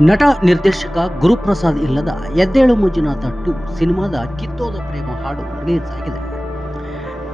ನಟ ನಿರ್ದೇಶಕ ಗುರುಪ್ರಸಾದ್ ಇಲ್ಲದ ಎದ್ದೇಳು ಮಂಜುನಾಥ ತಟ್ಟು ಸಿನಿಮಾದ ಕಿತ್ತೋದ ಪ್ರೇಮ ಹಾಡು ರಿಲೀಸ್ ಆಗಿದೆ.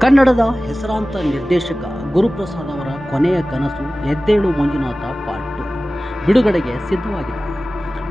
ಕನ್ನಡದ ಹೆಸರಾಂತ ನಿರ್ದೇಶಕ ಗುರುಪ್ರಸಾದ್ ಅವರ ಕೊನೆಯ ಕನಸು ಎದ್ದೇಳು ಮಂಜುನಾಥ ಪಾರ್ಟ್ ಟು ಬಿಡುಗಡೆಗೆ ಸಿದ್ಧವಾಗಿದೆ.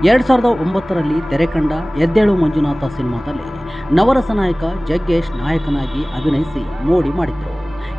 ಎರಡು ಸಾವಿರದ ಒಂಬತ್ತರಲ್ಲಿ ತೆರೆ ಕಂಡ ಎದ್ದೇಳು ಮಂಜುನಾಥ ಸಿನಿಮಾದಲ್ಲಿ ನವರಸ ನಾಯಕ ಜಗ್ಗೇಶ್ ನಾಯಕನಾಗಿ ಅಭಿನಯಿಸಿ ಮೋಡಿ ಮಾಡಿದ್ದರು.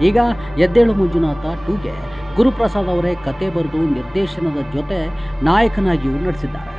ಈಗ ಎದ್ದೇಳು ಮಂಜುನಾಥ ಟೂಗೆ ಗುರುಪ್ರಸಾದ್ ಅವರೇ ಕತೆ ಬರೆದು ನಿರ್ದೇಶನದ ಜೊತೆ ನಾಯಕನಾಗಿಯೂ ನಡೆಸಿದ್ದಾರೆ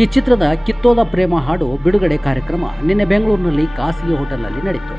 ಈ ಚಿತ್ರದ ಕಿತ್ತೋದ ಪ್ರೇಮ ಹಾಡು ಬಿಡುಗಡೆ ಕಾರ್ಯಕ್ರಮ ನಿನ್ನೆ ಬೆಂಗಳೂರಿನಲ್ಲಿ ಖಾಸಗಿ ಹೋಟೆಲ್ನಲ್ಲಿ ನಡೆಯಿತು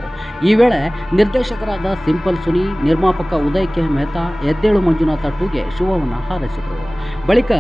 ಈ ವೇಳೆ ನಿರ್ದೇಶಕರಾದ ಸಿಂಪಲ್ ಸುನಿ, ನಿರ್ಮಾಪಕ ಉದಯ್ ಕೆ. ಮೆಹ್ತಾ, ಎದ್ದೇಳು ಮಂಜುನಾಥ ಟೂಗೆ ಶುಭವನ್ನು ಹಾರೈಸಿದರು. ಬಳಿಕ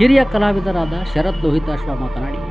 ಹಿರಿಯ ಕಲಾವಿದರಾದ ಶರತ್ ಲೋಹಿತಾಶ್ವ ಮಾತನಾಡಿ,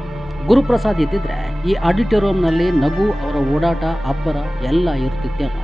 ಗುರುಪ್ರಸಾದ್ ಇದ್ದಿದ್ರೆ ಈ ಆಡಿಟೋರಿಯಂನಲ್ಲಿ ನಗು, ಅವರ ಓಡಾಟ, ಅಬ್ಬರ ಎಲ್ಲ ಇರ್ತಿತ್ತೇನೋ.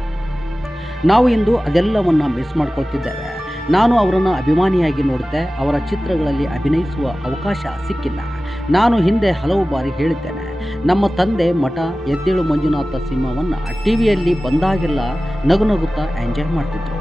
ನಾವು ಇಂದು ಅದೆಲ್ಲವನ್ನು ಮಿಸ್ ಮಾಡ್ಕೊಳ್ತಿದ್ದೇವೆ. ನಾನು ಅವರನ್ನು ಅಭಿಮಾನಿಯಾಗಿ ನೋಡುತ್ತೆ ಅವರ ಚಿತ್ರಗಳಲ್ಲಿ ಅಭಿನಯಿಸುವ ಅವಕಾಶ ಸಿಕ್ಕಿಲ್ಲ. ನಾನು ಹಿಂದೆ ಹಲವು ಬಾರಿ ಹೇಳಿದ್ದೇನೆ, ನಮ್ಮ ತಂದೆ ಮಠ, ಎದ್ದೇಳು ಮಂಜುನಾಥ ಸಿಂಹವನ್ನು ಟಿ ವಿಯಲ್ಲಿ ಬಂದಾಗೆಲ್ಲ ನಗು ನಗುತ್ತಾ ಎಂಜಾಯ್ ಮಾಡ್ತಿದ್ರು.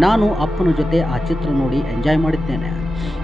ನಾನು ಅಪ್ಪನ ಜೊತೆ ಆ ಚಿತ್ರ ನೋಡಿ ಎಂಜಾಯ್ ಮಾಡಿದ್ದೇನೆ.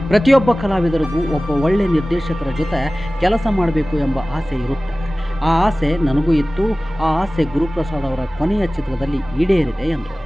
ಪ್ರತಿಯೊಬ್ಬ ಕಲಾವಿದರಿಗೂ ಒಬ್ಬ ಒಳ್ಳೆ ನಿರ್ದೇಶಕರ ಜೊತೆ ಕೆಲಸ ಮಾಡಬೇಕು ಎಂಬ ಆಸೆ ಇರುತ್ತೆ. ಆ ಆಸೆ ನನಗೂ ಇತ್ತು, ಆ ಆಸೆ ಗುರುಪ್ರಸಾದ್ ಅವರ ಕೊನೆಯ ಚಿತ್ರದಲ್ಲಿ ಈಡೇರಿದೆ ಎಂದರು.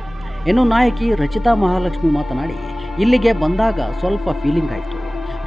ಇನ್ನು ನಾಯಕಿ ರಚಿತಾ ಮಹಾಲಕ್ಷ್ಮಿ ಮಾತನಾಡಿ, ಇಲ್ಲಿಗೆ ಬಂದಾಗ ಸ್ವಲ್ಪ ಫೀಲಿಂಗ್ ಆಯಿತು.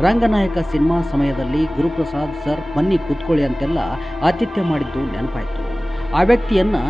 ರಂಗನಾಯಕ ಸಿನಿಮಾ ಸಮಯದಲ್ಲಿ ಗುರುಪ್ರಸಾದ್ ಸರ್, ಬನ್ನಿ ಕೂತ್ಕೊಳ್ಳಿ ಅಂತೆಲ್ಲ ಆತಿಥ್ಯ ಮಾಡಿದ್ದು ನೆನಪಾಯಿತು. ಆ ವ್ಯಕ್ತಿಯನ್ನು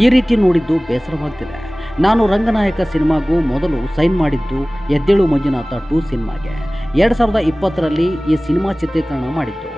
ಈ ರೀತಿ ನೋಡಿದ್ದು ಬೇಸರವಾಗ್ತಿದೆ. ನಾನು ರಂಗನಾಯಕ ಸಿನಿಮಾಗೂ ಮೊದಲು ಸೈನ್ ಮಾಡಿದ್ದು ಎದ್ದೇಳು ಮಂಜುನಾಥ ಟೂ ಸಿನಿಮಾಗೆ. ಎರಡು ಸಾವಿರದ ಇಪ್ಪತ್ತರಲ್ಲಿ ಈ ಸಿನಿಮಾ ಚಿತ್ರೀಕರಣ ಮಾಡಿದ್ದು.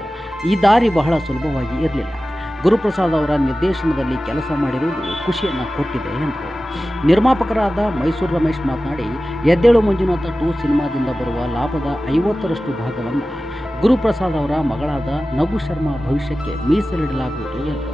ಈ ದಾರಿ ಬಹಳ ಸುಲಭವಾಗಿ ಇರಲಿಲ್ಲ. ಗುರುಪ್ರಸಾದ್ ಅವರ ನಿರ್ದೇಶನದಲ್ಲಿ ಕೆಲಸ ಮಾಡಿರುವುದು ಖುಷಿಯನ್ನು ಕೊಟ್ಟಿದೆ ಎಂದರು. ನಿರ್ಮಾಪಕರಾದ ಮೈಸೂರು ರಮೇಶ್ ಮಾತನಾಡಿ, ಎದ್ದೇಳು ಮಂಜುನಾಥ ಟೂ ಸಿನಿಮಾದಿಂದ ಬರುವ ಲಾಭದ ಐವತ್ತರಷ್ಟು ಭಾಗವನ್ನು ಗುರುಪ್ರಸಾದ್ ಅವರ ಮಗಳಾದ ನಗು ಶರ್ಮಾ ಭವಿಷ್ಯಕ್ಕೆ ಮೀಸಲಿಡಲಾಗುವುದು ಎಂದರು.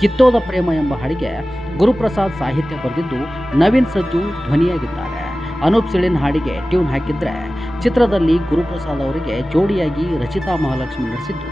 ಕಿತ್ತೋದ ಪ್ರೇಮ ಎಂಬ ಹಾಡಿಗೆ ಗುರುಪ್ರಸಾದ್ ಸಾಹಿತ್ಯ ಬರೆದಿದ್ದು, ನವೀನ್ ಸಜ್ಜು ಧ್ವನಿಯಾಗಿದ್ದಾರೆ. ಅನೂಪ್ ಸಿಳಿನ್ ಹಾಡಿಗೆ ಟ್ಯೂನ್ ಹಾಕಿದ್ರೆ ಚಿತ್ರದಲ್ಲಿ ಗುರುಪ್ರಸಾದ್ ಅವರಿಗೆ ಜೋಡಿಯಾಗಿ ರಚಿತಾ ಮಹಾಲಕ್ಷ್ಮಿ ನಡೆಸಿದ್ದು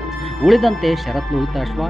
ಉಳಿದಂತೆ ಶರತ್ ಲೋಹಿತಾಶ್ವ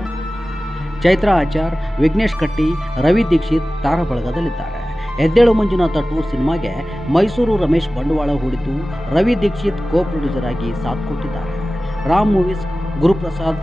ಚೈತ್ರ ಆಚಾರ್, ವಿಘ್ನೇಶ್ ಕಟ್ಟಿ, ರವಿ ದೀಕ್ಷಿತ್ ತಾರಬಳಗದಲ್ಲಿದ್ದಾರೆ. ಎದ್ದೇಳು ಮಂಜುನಾಥ ಟೂರ್ ಸಿನಿಮಾಗೆ ಮೈಸೂರು ರಮೇಶ್ ಬಂಡವಾಳ ಹೂಡಿತು ರವಿ ದೀಕ್ಷಿತ್ ಕೋ ಪ್ರೊಡ್ಯೂಸರ್ ಆಗಿ ಸಾಥ್ ಕೊಟ್ಟಿದ್ದಾರೆ. ರಾಮ್ ಮೂವೀಸ್, ಗುರುಪ್ರಸಾದ್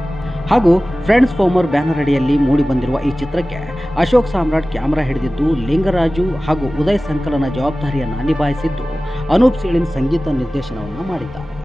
ಹಾಗೂ ಫ್ರೆಂಡ್ಸ್ ಫೋಮರ್ ಬ್ಯಾನರ್ ಅಡಿಯಲ್ಲಿ ಮೂಡಿಬಂದಿರುವ ಈ ಚಿತ್ರಕ್ಕೆ ಅಶೋಕ್ ಸಾಮ್ರಾಟ್ ಕ್ಯಾಮರಾ ಹಿಡಿದಿದ್ದು ಲಿಂಗರಾಜು ಹಾಗೂ ಉದಯ್ ಸಂಕಲನ ಜವಾಬ್ದಾರಿಯನ್ನು ನಿಭಾಯಿಸಿದ್ದು ಅನೂಪ್ ಸೀಳಿನ್ ಸಂಗೀತ ನಿರ್ದೇಶನವನ್ನು ಮಾಡಿದ್ದಾರೆ.